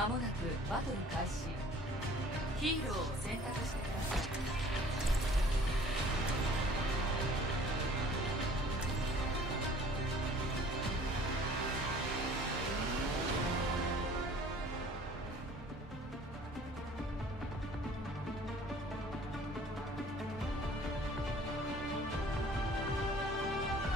間もなくバトル開始。ヒーローを選択してください。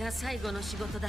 が最後の仕事だ。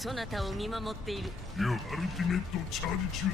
そなたを見守っている。いやアルティメットチャージ中だ。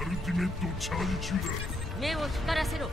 アルティメットチャージ中だ。目を光らせろ。フ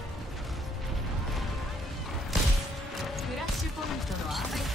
ラッシュポイントのアメ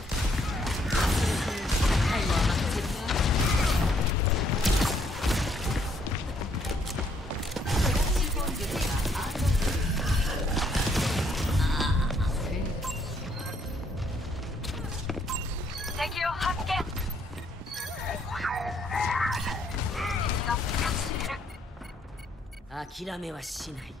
諦めはしない。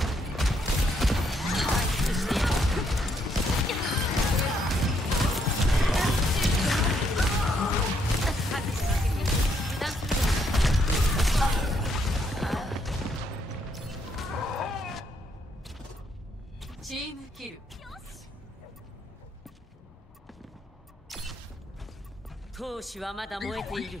闘志はまだ燃えている。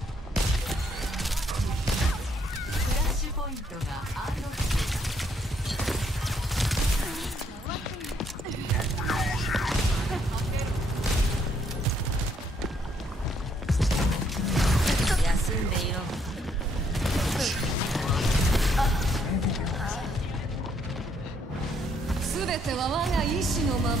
全ては我が意志のままに。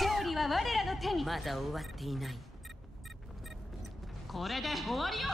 勝利は我らの手に。まだ終わっていない。これで終わりよ。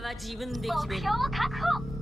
場は自分で決める。目標を確保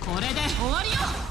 これで終わりよ。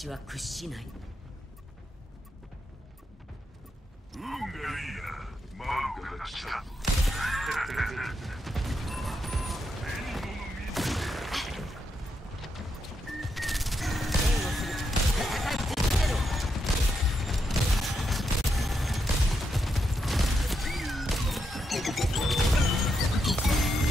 私は屈しない。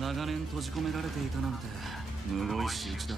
長年閉じ込められていたなんてむごい仕打ちだ。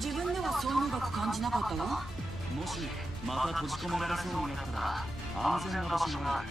自分ではそう長く感じなかったわ。もしまた閉じ込められそうになったら安全な場所がある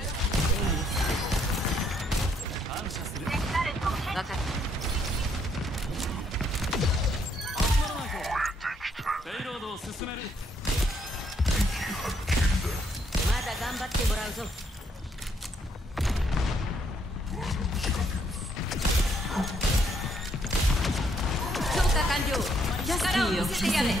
してやれ山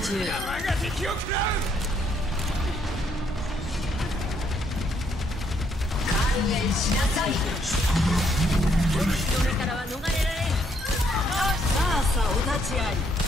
が敵を食らうしなさい人目からは逃れられんさあさあお立ち会い。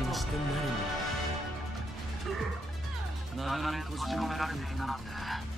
を見殺してなる長年閉じ込められていたなんて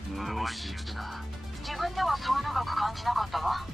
むごい仕打ちだ自分ではそう長く感じなかったわ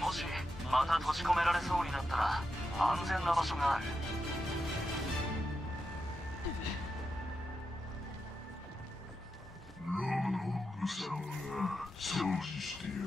もしまた閉じ込められそうになったら安全な場所があるローブさんは掃除してやる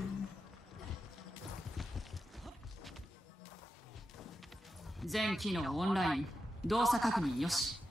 全機能オンライン。動作確認よし。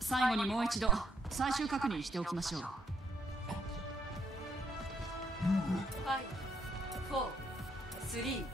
最後にもう一度最終確認しておきましょう。54321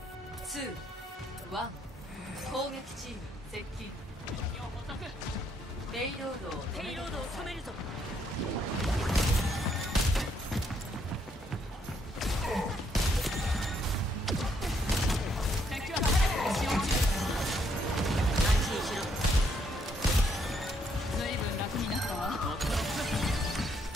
攻撃チーム接近レイロードをペイロードを止めるぞ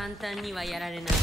簡単にはやられない。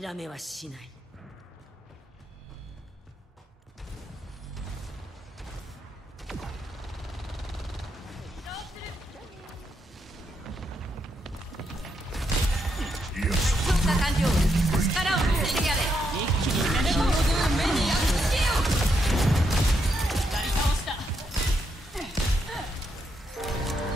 諦めはしない。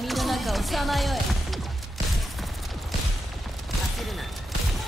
闇の中をさまよえ。焦るな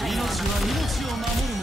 命は命を守る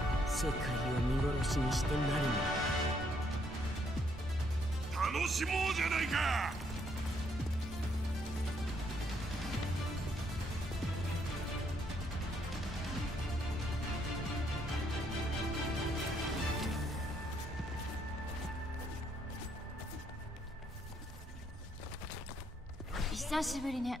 久しぶりね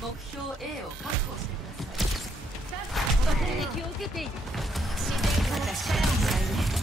目標 A を確保してください。爆撃を受けている。Put that spell, baby.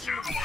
残り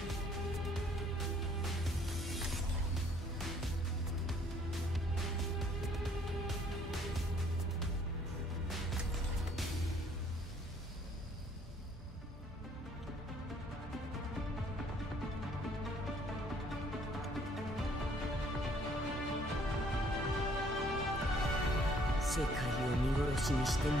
世界を見殺しにしてなる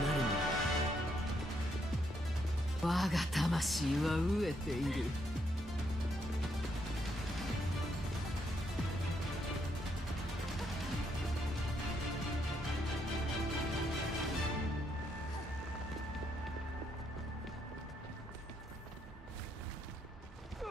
の我が魂は飢えている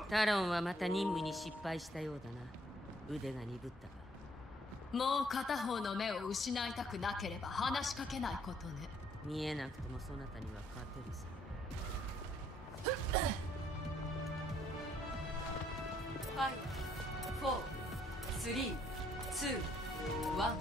タロンはまた任務に失敗したようだな腕が鈍ったかもう片方の目を失いたくなければ話しかけないことね。見えなくてもそなたには勝てるさ。5 4 3 2 1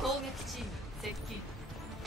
攻撃チーム接近。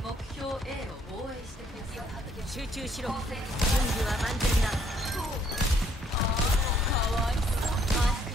目標 A を防衛してください。集中しろ。準備は万全だ。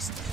攻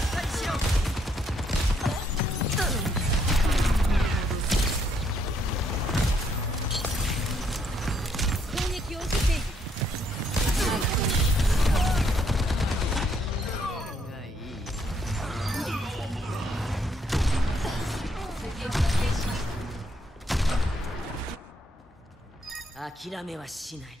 諦めはしない。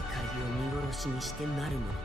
界を見殺しにしてなるものか。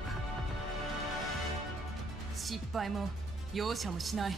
失敗も容赦もしない。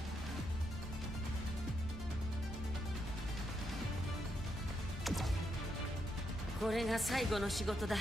これが最後の仕事だ。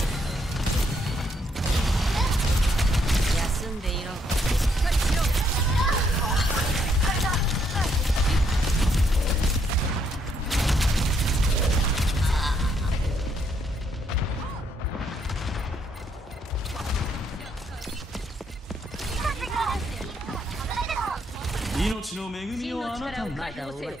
domingo e me ama também.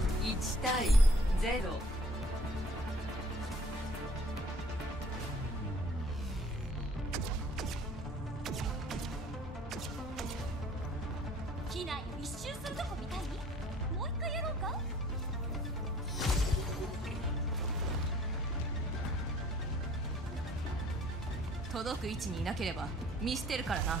届く位置にいなければ見捨てるからな。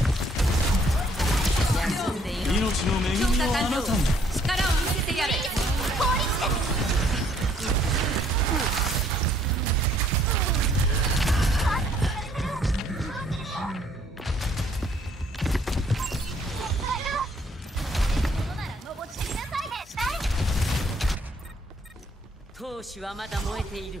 闘志はまだ燃えている。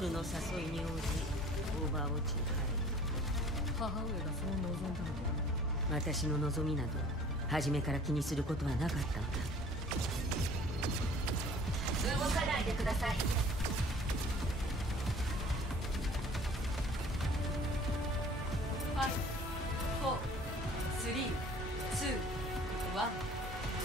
ルの誘いに応じオーバーウォッチに入る母上がそう望んだのだ私の望みなど初めから気にすることはなかったのだ。動かないでください。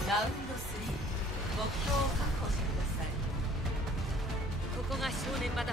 ラウンド3目標を確保してください。ここが正念場だ。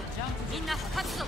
みんな勝つぞ。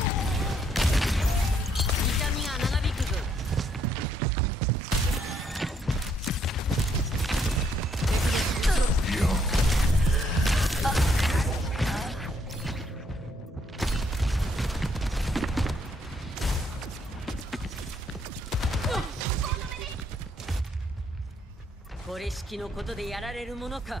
のことでやられるものか。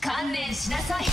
観念しなさい。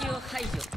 敵を排除。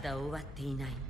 だ終わっていない。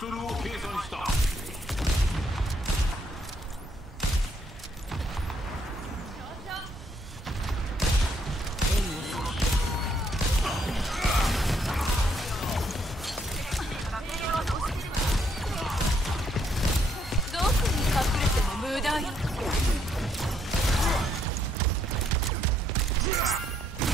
штурму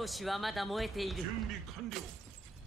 闘士はまだ燃えている。準備完了。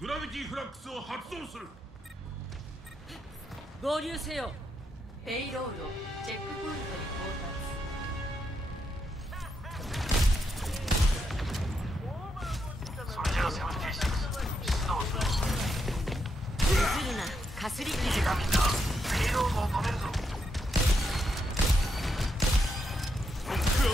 グラビティフラックスを発動する。合流せよ。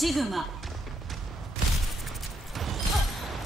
シグマ。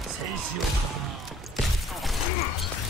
戦士を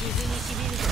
傷にしびるぞ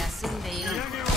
休んでいる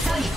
Fight.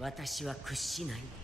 私は屈しない。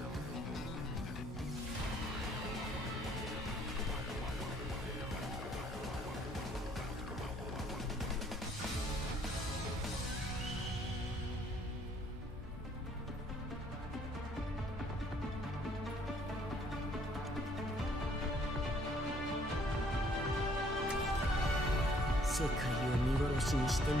見殺しにしてなる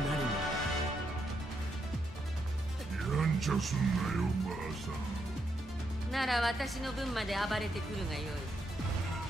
のやんちゃすんなよばあさん。なら私の分まで暴れてくるがよい。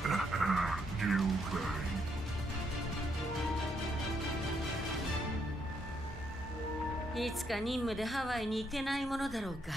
了解。いつか任務でハワイに行けないものだろうか。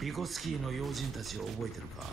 ビコスキーの要人たちを覚えてるか？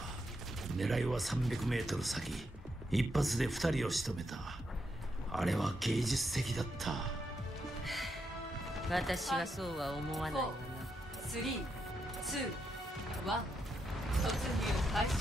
狙いは300メートル先。一発で2人を仕留めた。あれは芸術的だった。私はそうは思わないわな。3、2、1突入開始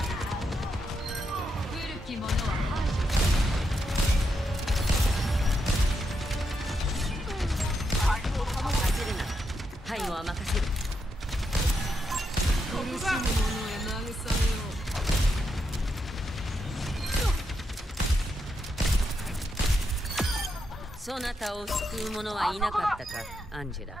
そなたを救う者はいなかったかアンジェラ。レ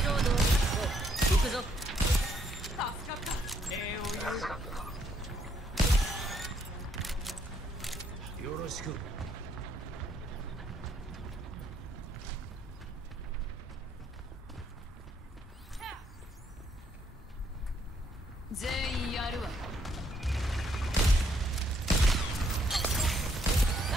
イロードを行くぞ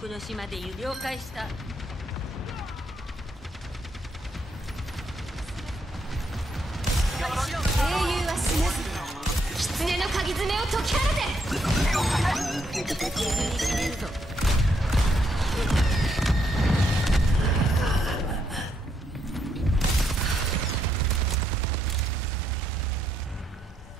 国の島で湯量返した。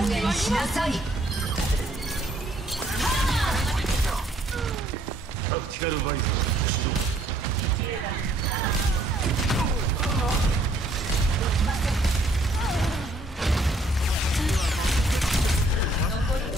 残言しなクティカルバイザー起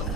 動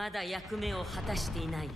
まだ役目を果たしていない。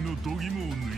の度肝を抜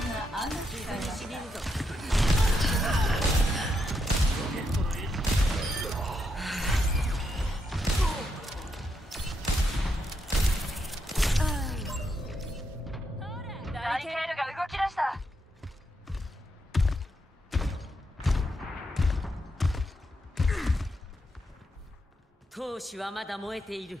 闘はまだ燃えている。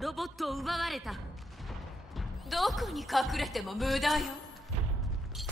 ロボットを奪われた。どこに隠れても無駄よ。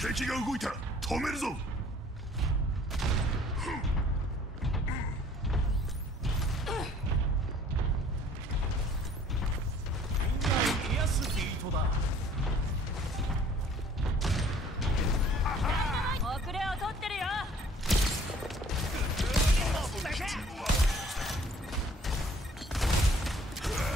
敵が動いた。止めるぞ。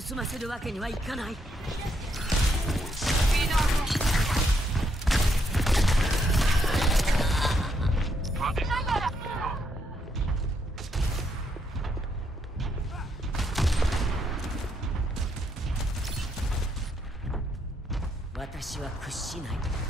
進ませるわけにはいかない私は屈しない。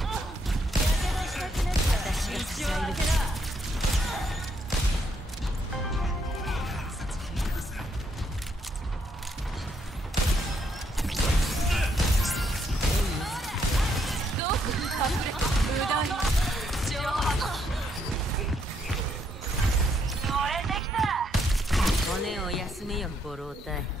ご老体。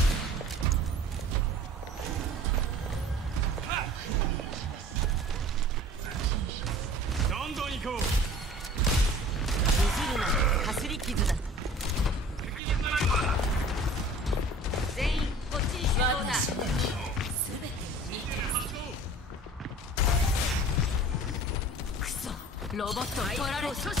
ロボットを取られ阻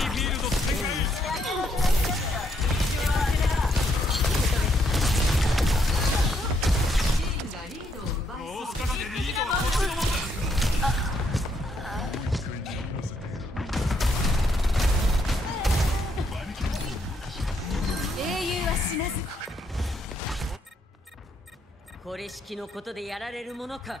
これ式のことでやられるものか。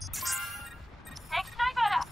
敵だから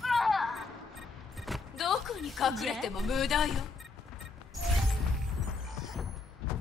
どこに隠れても無駄よ。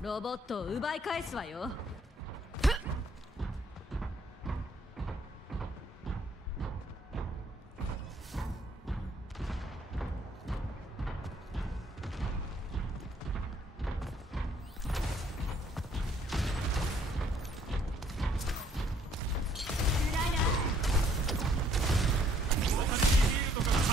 ロボットを奪い返すわよ。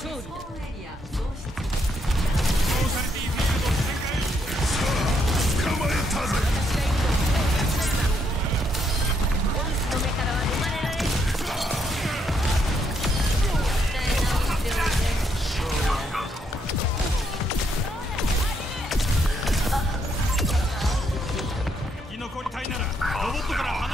should.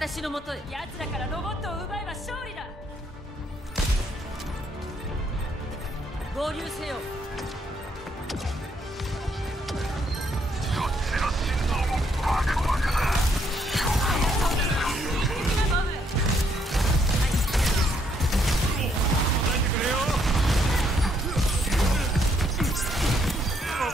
私のもとへ奴ら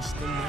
にしてなるのだ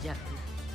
ジャック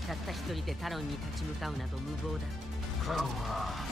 たった一人でタロンに立ち向かうなど無謀だ。カロンは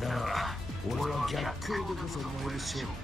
だが俺は逆境でこそ燃える勝負。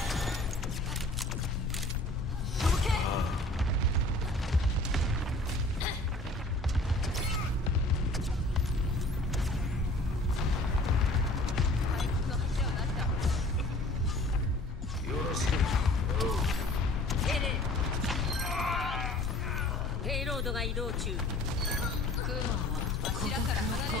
移動中。クーマンは柱から離れ痛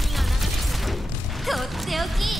みが流れてる。とっておき。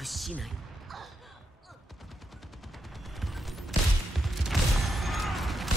屈しない。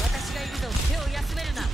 私がいるぞ手を休めるな。ど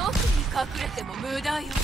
こに隠れても無駄よ。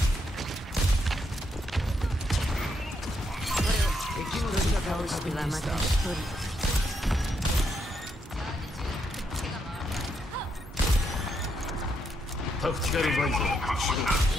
Cztery wojska.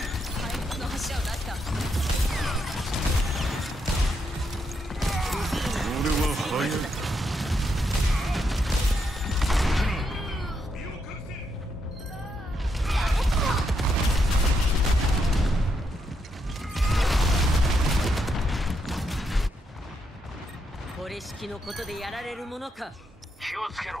きのことでやられるものか。気をつけろ。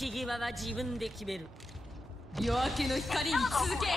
引き際は自分で決める。夜明けの光に続け。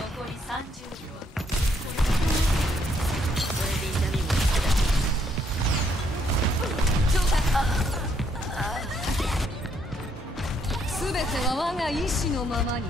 残り30秒。これで痛みもすべては我が意志のままに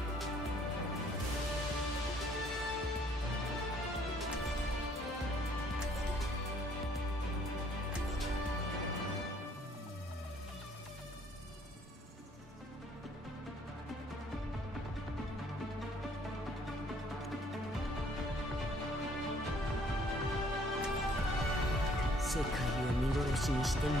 世界を見殺しにして何を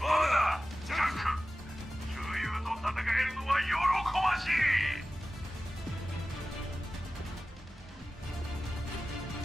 まだジャック悠々と戦えるのは喜ばし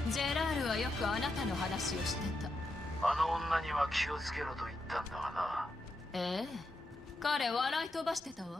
いジェラールはよくあなたの話をしてたあの女には気をつけろと言ったんだがな。ええ。彼笑い飛ばしてたわ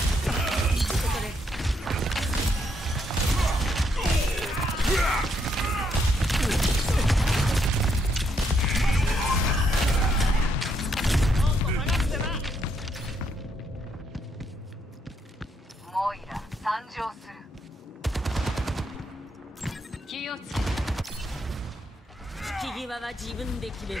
自分で決める。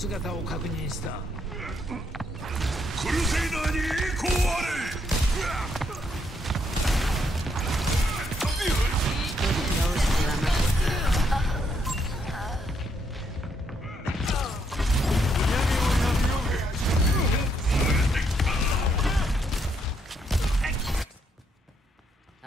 姿を確認した。クルセイーに栄光あ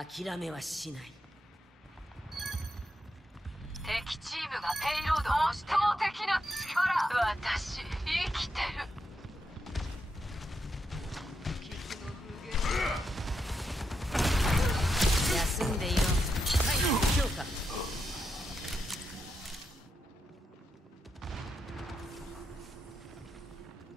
れ諦めはしない。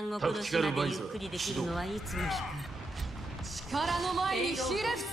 南国の島でゆっくりできるのはいつ力の前にひれ伏